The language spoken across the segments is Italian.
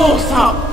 操作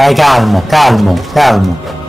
Stai calmo, calmo, calmo.